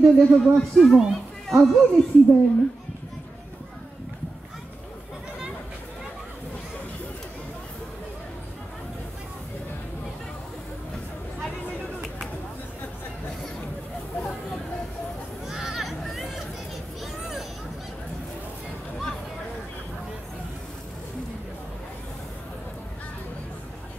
de les revoir souvent. À vous les si belles.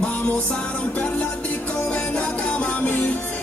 Vamos a romper la disco, ven acá, mami.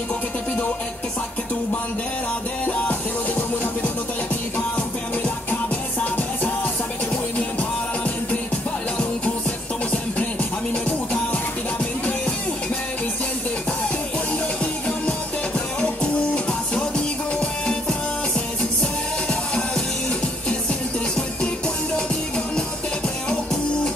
Único que te pido es que saque tu bandera, dera. Te lo digo muy rápido, no estoy aquí para romperme la cabeza, besa. Sabes que muy bien para la mente. Bailar un concepto muy siempre. A mí me gusta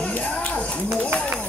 Yeah! Whoa!